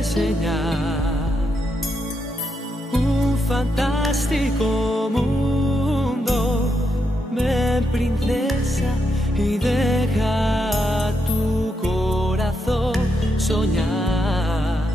enseñar un fantástico mundo. Ven, princesa, y deja tu corazón soñar.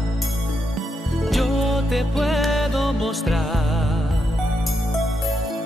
Yo te puedo mostrar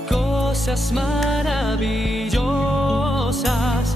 cosas maravillosas.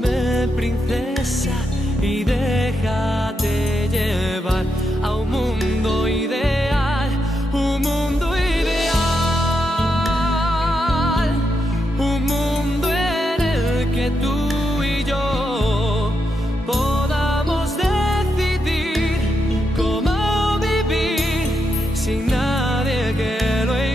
Ven, princesa, y déjate de var.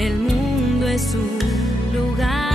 El mundo es un lugar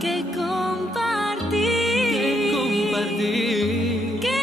que compartir, que compartir, que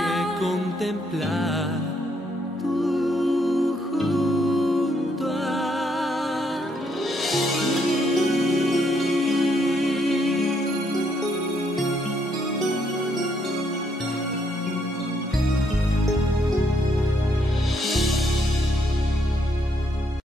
que contemplar.